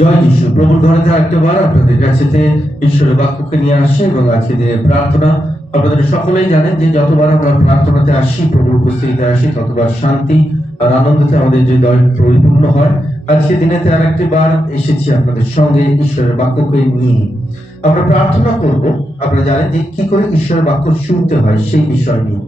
জয় যিশু প্রভুর ঘরে একবার আপনাদের কাছে ঈশ্বরের বাক্যকে নিয়ে আসে এবং আজকে দিনে প্রার্থনা, আপনাদের সকলেই জানেন যে যতবার আমরা প্রার্থনাতে আসি, প্রভুর উপস্থিতিতে আসি, ততবার শান্তি আর আনন্দতে আমাদের হৃদয় পরিপূর্ণ হয়। আজকে দিনেতে আর একটি বার এসেছি আপনাদের সঙ্গে ঈশ্বরের বাক্যকে নিয়ে। আমরা প্রার্থনা করব, আপনারা জানেন যে কি করে ঈশ্বরের বাক্য শুনতে হয় সেই বিষয় নিয়ে।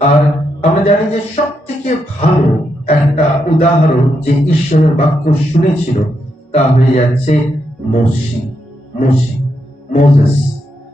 আর আমরা জানি যে সব থেকে ভালো একটা উদাহরণ যে ঈশ্বরের বাক্য শুনেছিল তা হয়ে যাচ্ছে মসি মসি মোজেস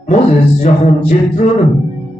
মোজেস যখন জেত্রোর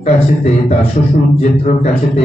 কাছেতে, তার শ্বশুর জেত্রোর কাছেতে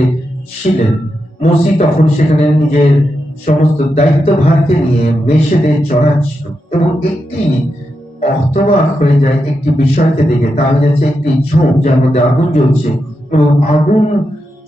ছিলেন, মসি তখন সেখানে নিজের সমস্ত দায়িত্বভারকে নিয়ে মেষেদের চড়াচ্ছিল এবং একটি অর্থবাক হয়ে যায় একটি বিষয়কে দেখে। তা হয়ে যাচ্ছে একটি ঝোপ যার মধ্যে আগুন জ্বলছে এবং আগুন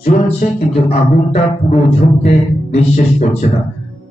জ্বলছে কিন্তু আগুনটা পুরো ঝোপকে নিঃশেষ করছে না।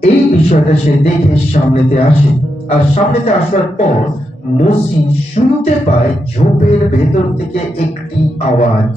এই বিষয়টা সে দেখে সামনেতে আসে। আর সামনেতে আসার পর মসি শুনতে পায় ঝোপের ভেতর থেকে একটি আওয়াজ।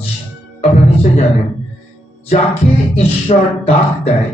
আপনারা নিশ্চয় জানেন, যাকে ঈশ্বর ডাক দেয়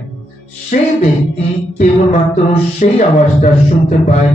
সেই ব্যক্তি কেবলমাত্র সেই আওয়াজটা শুনতে পায়,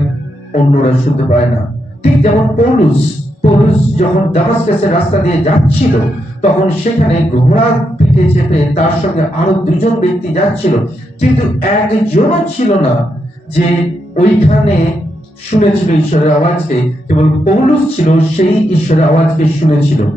অন্যরা শুনতে পায় না। ঠিক যেমন পৌলুস পৌলুস যখন দামাস্কাসের রাস্তা দিয়ে যাচ্ছিল তখন সেখানে ঘোড়া পিঠে চেপে তার সঙ্গে আরও দুজন ব্যক্তি যাচ্ছিল। কিন্তু একজনও ছিল না যে ওইখানে শুনেছিল ঈশ্বরের আওয়াজকে। কেবল পৌলুস ছিল, সেই ঈশ্বরের আওয়াজকে শুনেছিল।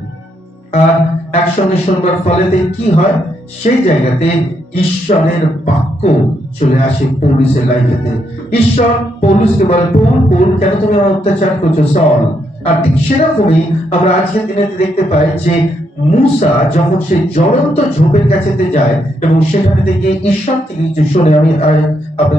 আর একসঙ্গে শুনবার ফলেতে কি হয়? সেই জায়গাতে ঈশ্বরের বাক্য চলে আসে পৌলুসের লাইফেতে। ঈশ্বর পৌলুসকে বলে, পৌল পৌল, কেন তুমি আমার অত্যাচার করছ? সল আর ঠিক সেরকমই আমরা আজকের দিনে দেখতে পাই যে মুসা যখন সে জ্বলন্ত ঝোপের কাছেতে যায় এবং সেখানে থেকে ঈশ্বর থেকে কিছু শোনে আমি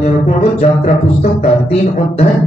জন্য পড়ব যাত্রা পুস্তক তার তিন অধ্যায়।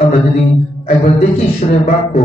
আমরা যদি একবার দেখি ঈশ্বরের বাক্য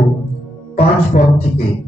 পাঁচ পদ থেকে।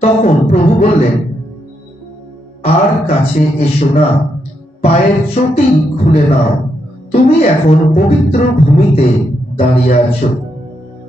তখন প্রভু বললেন, আর কাছে এসো না, পায়ের চটি খুলে নাও। তুমি এখন পবিত্র ভূমিতে দাঁড়িয়ে আছো।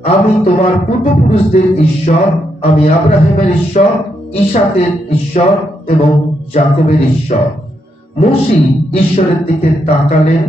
আমি তোমার পূর্বপুরুষদের ঈশ্বর আমি আব্রাহিমের ঈশ্বর ইসাকের ঈশ্বর এবং জাকবের ঈশ্বর। মসি ঈশ্বরের দিকে তাকালেন,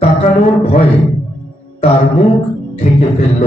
তাকানোর ভয়ে তার মুখ ঢেকে ফেলল।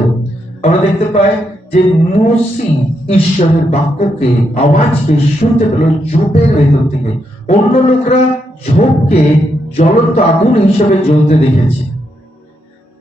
আমরা দেখতে পাই যে মসি ঈশ্বরের বাক্যকে, আওয়াজকে শুনতে পেল ঝোপের ভেতর থেকে। অন্য লোকরা ঝোপকে জ্বলন্ত আগুন হিসেবে জ্বলতে দেখেছে।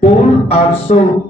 পৌল আর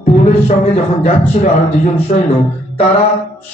পৌলের সঙ্গে যখন যাচ্ছিল আর দুজন সৈন্য তারা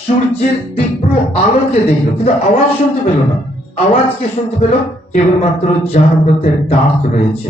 সূর্যের তীব্র আলোকে দেখল, কিন্তু আওয়াজ শুনতে পেল না। আওয়াজকে শুনতে পেল? কেবলমাত্র জাহান্নাতের ডাক রয়েছে।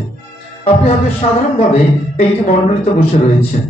আপনি হয়তো সাধারণভাবে একটি মণ্ডলীতে বসে রয়েছেন।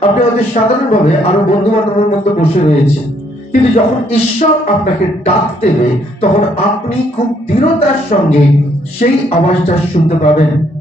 আপনি হয়তো সাধারণভাবে আরও বন্ধু বান্ধবের মধ্যে বসে রয়েছেন। কিন্তু যখন ঈশ্বর আপনাকে ডাক দেবে, তখন আপনি খুব দৃঢ়তার সঙ্গে সেই আওয়াজটা শুনতে পাবেন।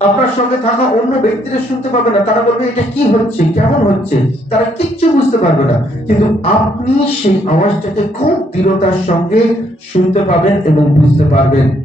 আপনার সঙ্গে থাকা অন্য ব্যক্তিরা শুনতে পাবে না। তারা বলবে, এটা কি হচ্ছে? কেমন হচ্ছে? তারা কিচ্ছু বুঝতে পারবে না। কিন্তু আপনি সেই আওয়াজটাকে খুব দৃঢ়তার সঙ্গে শুনতে পাবেন এবং বুঝতে পারবেন।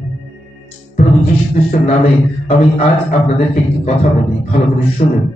প্রভু যীশু খ্রিস্টের নামে আমি আজ আপনাদেরকে একটি কথা বলি। ভালো করে শুনুন।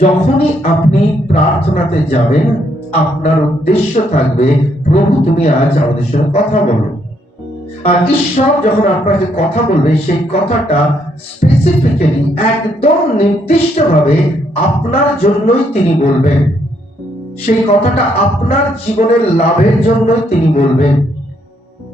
যখনই আপনি প্রার্থনাতে যাবেন, আপনার উদ্দেশ্য থাকবে, প্রভু তুমি আজ আমাদের সঙ্গে কথা বলো। আর ঈশ্বর যখন আপনাকে কথা বলবে সেই কথাটা স্পেসিফিক্যালি একদম নির্দিষ্টভাবে আপনার জন্যই তিনি বলবেন। সেই কথাটা আপনার জীবনের লাভের জন্যই তিনি বলবেন।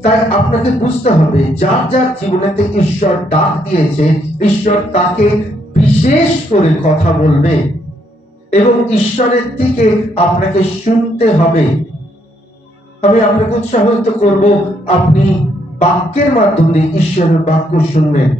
তাই আপনাকে বুঝতে হবে, যার যার জীবনেতে ঈশ্বর ডাক দিয়েছে, ঈশ্বর তাকে বিশেষ করে কথা বলবে। এবং ঈশ্বরের দিকে আপনাকে শুনতে হবে। আমি আপনাকে উৎসাহিত করব, আপনি বাক্যের মাধ্যমে ঈশ্বরের বাক্য শুনবেন।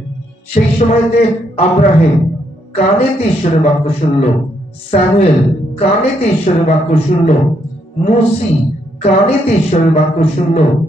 সেই সময়তে আব্রাহিম কানেতে ঈশ্বরের বাক্য শুনলো, স্যামুয়েল কানেতে ঈশ্বরের বাক্য শুনলো, মুসি কানেতে ঈশ্বরের বাক্য শুনলো,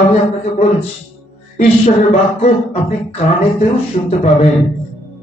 আমি আপনাকে বলছি, ঈশ্বরের বাক্য আপনি কানেতেও শুনতে পাবেন।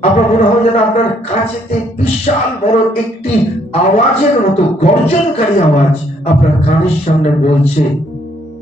আপনার মনে হয় যেন আপনার কাছেতে বিশাল বড় একটি আওয়াজের মতো গর্জনকারী আওয়াজ আপনার কানের সামনে বলছে।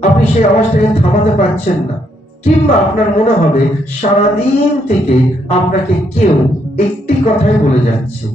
আপনি সেই আওয়াজটাকে থামাতে পারছেন না। কিংবা আপনার মনে হবে, সারাদিন থেকে আপনাকে কেউ একটি কথাই বলে যাচ্ছে।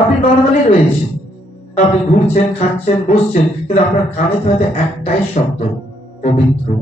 আপনি নর্মালি রয়েছেন। আপনি ঘুরছেন, খাচ্ছেন, বসছেন, কিন্তু আপনার কানে হয়তো একটাই শব্দ, পবিত্র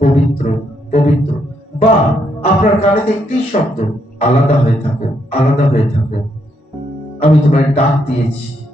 পবিত্র পবিত্র। বা আপনার কানে একটি শব্দ, আলাদা হয়ে থাকো আলাদা হয়ে থাকো আমি তোমায় ডাক দিয়েছি।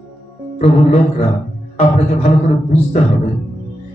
প্রভুর লোকরা, আপনাকে ভালো করে বুঝতে হবে।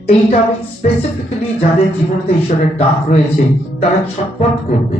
এইটা আমি স্পেসিফিক্যালি যাদের জীবনে ঈশ্বরের ডাক রয়েছে, তারা ছটপট করবে।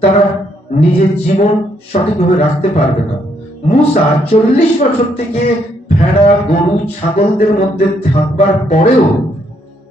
তারা নিজের জীবন সঠিকভাবে রাখতে পারবে না। মুসা চল্লিশ বছর থেকে ভেড়া, গরু, ছাগলদের মধ্যে থাকবার পরেও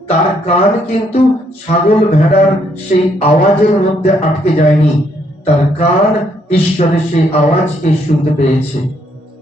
তার কান কিন্তু ছাগল, ভেড়ার সেই আওয়াজের মধ্যে আটকে যায়নি। তার কান ঈশ্বরের সেই আওয়াজকে শুনতে পেয়েছে।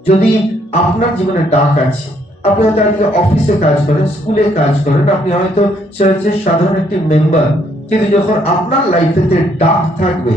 যদি আপনার জীবনে ডাক আছে আপনি হয়তো আজকে অফিসে কাজ করেন স্কুলে কাজ করেন, আপনি হয়তো চার্চের সাধারণ একটি মেম্বার কিন্তু যখন আপনার লাইফেতে ডাক থাকবে,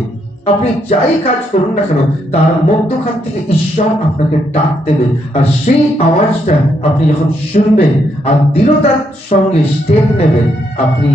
আপনি যাই কাজ করুন না কেন, তার মধ্যখান থেকে ঈশ্বর আপনাকে ডাক দেবে, আর সেই আওয়াজটা আপনি যখন শুনবেন, আর দৃঢ়তার সঙ্গে স্টেপ নেবেন, আপনি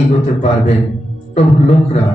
এগোতে পারবেন। প্রভু লোকরা,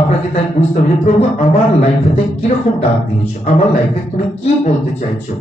আপনাকে তাই বুঝতে হবে যে প্রভু আমার লাইফেতে কীরকম ডাক দিয়েছ? আমার লাইফে তুমি কি বলতে চাইছো?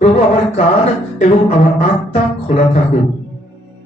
প্রভু আমার কান এবং আমার আত্মা খোলা থাকুক।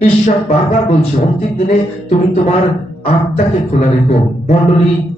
ঈশ্বর বারবার বলছে, অন্তিম দিনে তুমি তোমার আত্মাকে খোলা রেখো। মন্ডলী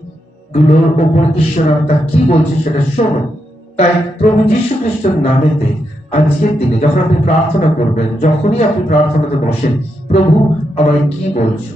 গুলোর ওপর ঈশ্বর আত্মা কি বলছে সেটা শোনো। তাই প্রভু যীশু খ্রিস্টের নামেতে আজকের দিনে যখন আপনি প্রার্থনা করবেন, যখনই আপনি প্রার্থনাতে বসেন, প্রভু আমায় কি বলছো?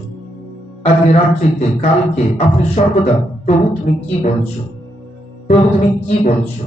আজকে রাত্রিতে, কালকে আপনি সর্বদা প্রভু তুমি কি বলছো? প্রভু তুমি কি বলছো?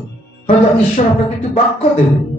হয়তো ঈশ্বর আপনাকে একটি বাক্য দেবে।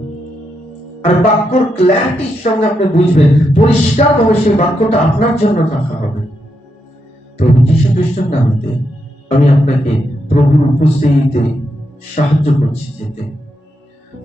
আর বাক্যর ক্ল্যারিটির সঙ্গে আপনি বুঝবেন পরিষ্কার ভাবে সেই বাক্যটা আপনার জন্য রাখা হবে। প্রভু যীশু খ্রিস্টের নামেতে আমি আপনাকে প্রভুর উপস্থিতিতে সাহায্য করছি যেতে।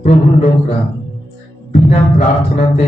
প্রভুর লোকরা বিনা প্রার্থনাতে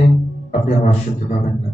আপনি আমার শুনতে পাবেন না।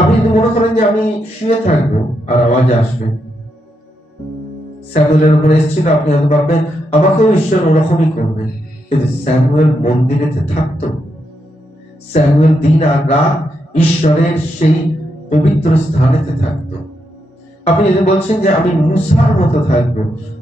আপনি যদি মনে করেন যে আমি শুয়ে থাকব আর আওয়াজ আসবে, স্যামুয়েলের উপরে এসেছিল, আপনি হয়তো ভাববেন, আমাকেও ঈশ্বর ওরকমই করবে কিন্তু স্যামুয়েল মন্দিরেতে থাকতো। স্যামুয়েল দিন আর রাত ঈশ্বরের সেই পবিত্র স্থানেতে থাকতো। আপনি যদি বলছেন যে আমি মুসার মতো থাকব,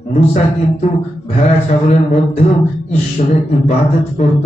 মুসা কিন্তু ভেড়া ছাগলের মধ্যেও ঈশ্বরের ইবাদত করত।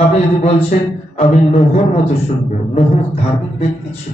আপনি যদি বলছেন, আমি নোহর মতো শুনব নোহ ধার্মিক ব্যক্তি ছিল।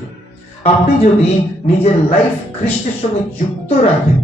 আপনি যদি নিজের লাইফ খ্রিস্টের সঙ্গে যুক্ত রাখেন,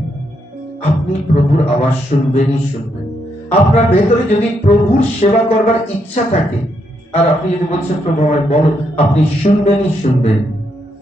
আপনি প্রভুর আওয়াজ শুনবেনই শুনবেন। আপনার ভেতরে যদি প্রভুর সেবা করবার ইচ্ছা থাকে আর আপনি যদি বলছেন, প্রভু আমায় বলো, আপনি শুনবেনই শুনবেন।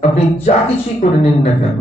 আপনি যা কিছুই করে নিন না কেন,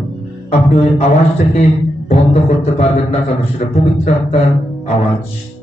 আপনি ওই আওয়াজটাকে বন্ধ করতে পারবেন না কারণ সেটা পবিত্র আত্মার আওয়াজ।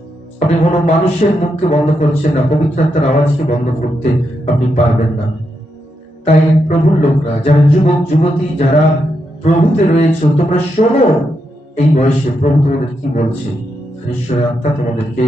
আপনি কোনো মানুষের মুখকে বন্ধ করছেন না, পবিত্র আত্মার আওয়াজকে বন্ধ করতে আপনি পারবেন না। তাই প্রভুর লোকরা, যারা যুবক, যুবতী, যারা প্রভুতে রয়েছে, তোমরা শোনো এই বয়সে প্রভু তোমাদের কি বলছে। ঈশ্বরের আত্মা তোমাদেরকে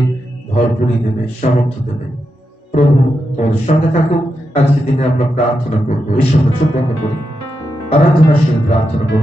ভরপুরি দেবে, সামর্থ্য দেবে। প্রভু তোমাদের সঙ্গে থাকুক। আজকে দিনে আমরা প্রার্থনা করব। সময় চোখ বন্ধ করি। আরাধনার সঙ্গে প্রার্থনা করব।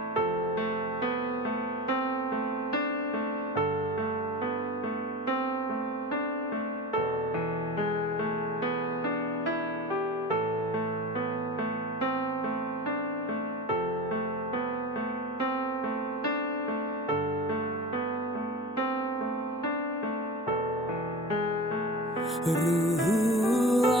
रुआ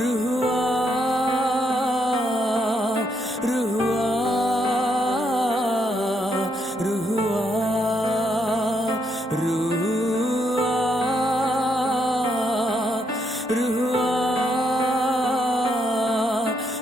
रुआ रुआ रुआ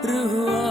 रुआ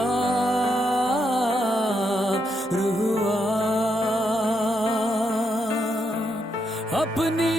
रुआ अपनी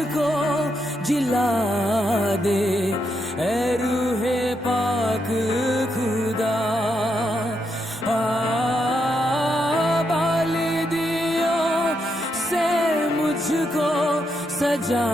मुझको जिला दे ए रूहे पाक खुदा आ, बालिदियों से मुझको सजा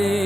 दे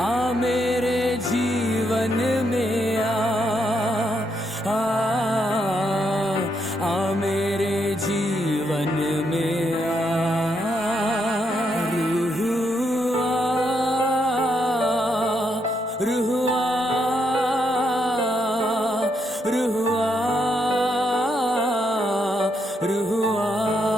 आ मेरे जीवन में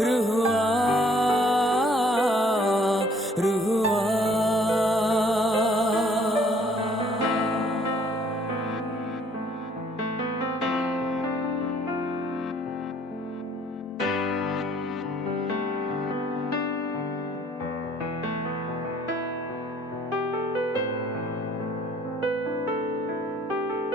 ruhu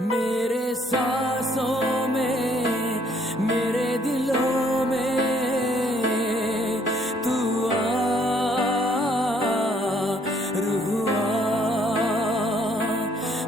मेरे सांसों में, मेरे दिलों में तू आ रुहुआ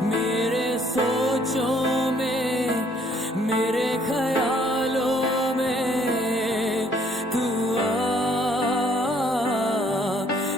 मेरे सोचों में, मेरे ख्यालों में तू आ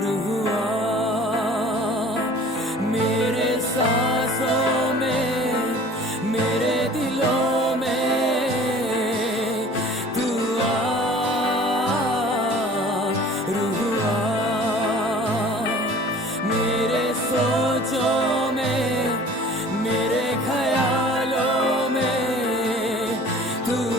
रुहुआ मेरे सांसों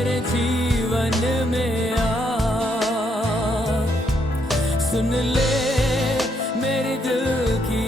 मेरे जीवन में आ। सुन ले मेरे दिल की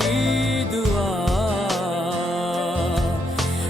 दुआ।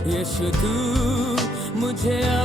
यशु तू मुझे अपना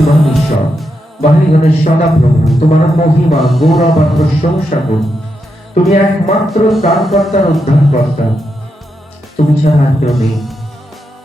শক্তিমান ঈশ্বর বাহিনীগণের সদা প্রভু তোমার মহিমা, গৌরব আর প্রশংসা করি তুমি একমাত্র ত্রাণকর্তার উদ্ধারকর্তা। তুমি ছাড়া কেউ নেই।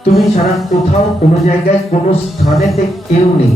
তুমি ছাড়া কোথাও কোনো জায়গায়, কোনো স্থানেতে কেউ নেই।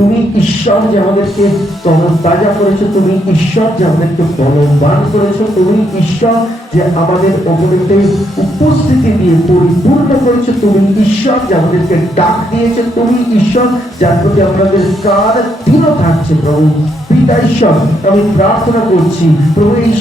তুমি ঈশ্বর যে আমাদেরকে তরতাজা করেছ, তুমি ঈশ্বর যে আমাদেরকে বলবান করেছ, তুমি ঈশ্বর যে আমাদের ওপরেতে উপস্থিতি দিয়ে পরিপূর্ণ করেছ, তুমি ঈশ্বর যে আমাদেরকে ডাক দিয়েছে, তুমি ঈশ্বর যার প্রতি আমাদের কার দিনও থাকছে প্রভু। পিতা ঈশ্বর, আমি প্রার্থনা করছি, প্রভু, এই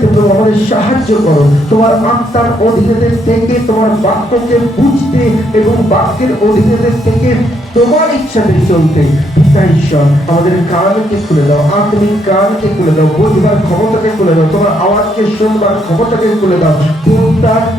প্রভু আমাদের সাহায্য করো। তোমার আত্মার থেকে তোমার বাক্যকে বুঝতে এবং বাক্যের থেকে তোমার ইচ্ছাতে চলতে। পিতা ঈশ্বর, আমাদের কানকে খুলে দাও, আত্মিক কানকে খুলে দাও, বুঝবার ক্ষমতাকে খুলে দাও, তোমার আওয়াজকে শুনবার ক্ষমতাকে খুলে দাও।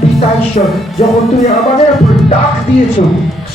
পিতা ঈশ্বর, যখন তুমি আমাদের ডাক দিয়েছ,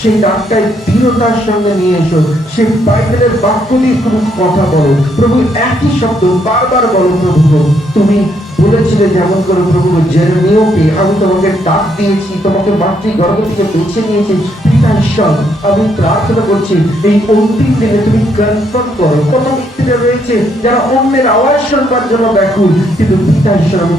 সেই ডাকটাই দৃঢ়তার সঙ্গে নিয়ে এসো। সেই বাইবেলের বাক্য দিয়ে কোনো কথা বলো। প্রভু, একই শব্দ বারবার বলো, প্রভু তুমি বলেছিলে যেমন করে প্রভু জেরেমিওকে আমি তোমাকে ডাক দিয়েছি, তোমাকে মাতৃ গর্ভ থেকে বেছে নিয়েছি। পিতা ঈশ্বর, আমি প্রার্থনা করছি, এই অন্তিম দিনে তুমি কনফার্ম করো। কত ব্যক্তিরা রয়েছে যারা অন্যের আওয়াজ শুনবার জন্য ব্যাকুল, কিন্তু পিতা ঈশ্বর, আমি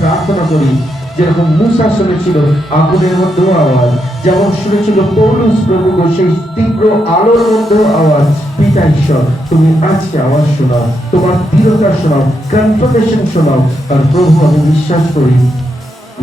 প্রার্থনা করি যেরকম মুসা শুনেছিল আগুনের মধ্যেও আওয়াজ, যেমন শুনেছিল পৌলুস প্রভু সেই তীব্র আলোর মধ্যেও আওয়াজ, পিতা ঈশ্বর, তুমি আজকে আওয়াজ শোনাও, তোমার দৃঢ়তা শোনাও কনফার্মেশন শোনাও। আর প্রভু, আমি বিশ্বাস করি,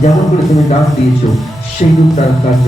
যেমন করে তুমি ডাক দিয়েছ সেই কার্য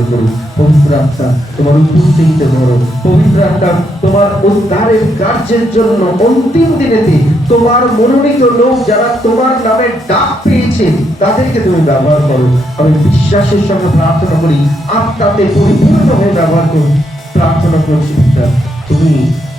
পবিত্র আত্মা তোমার উপস্থিতিতে ধরো। পবিত্র আত্মা তোমার উদ্ধারের কার্যের জন্য অন্তিম দিনেতে তোমার মনোনীত লোক যারা তোমার নামে ডাক পেয়েছে, তাদেরকে তুমি ব্যবহার করো। আমি বিশ্বাসের সঙ্গে প্রার্থনা করি, আত্মাতে পরিপূর্ণ হয়ে ব্যবহার করো। প্রার্থনা করছি পিতা তুমি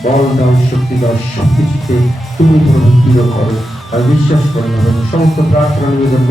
বল দাও, শক্তি দাও সবকিছুতে তুমি প্রভু দৃঢ় করো। আর বিশ্বাস করো সমস্ত প্রার্থনা নিবেদন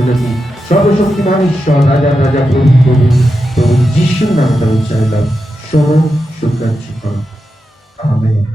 সর্বশক্তিমান ঈশ্বর, রাজা রাজা, প্রভু প্রভু প্রভু যিশুর নামটা আমি চাইলাম। শোনো করো আমেন।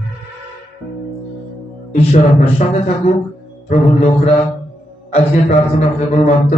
ঈশ্বর আপনার সঙ্গে থাকুক, প্রভুর লোকরা। আজকের প্রার্থনা কেবলমাত্র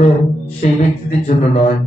সেই ব্যক্তিদের জন্য নয়,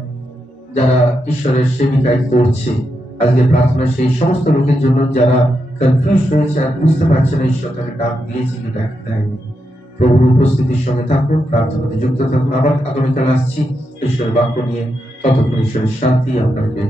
যারা ঈশ্বরের সেবিকায় করছে। আজকে প্রার্থনা সেই সমস্ত লোকের জন্য যারা কনফিউজ রয়েছে আর বুঝতে পারছে না ঈশ্বর তাকে ডাক দিয়েছে কি ডাক দেয়নি। প্রভুর উপস্থিতির সঙ্গে থাকুন প্রার্থনাতে যুক্ত থাকুন। আবার আগামীকাল আসছি ঈশ্বরের বাক্য নিয়ে। ততক্ষণ ঈশ্বরের শান্তি আপনাকে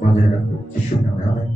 বজায় রাখুন। যিশুর নামে, আমেন।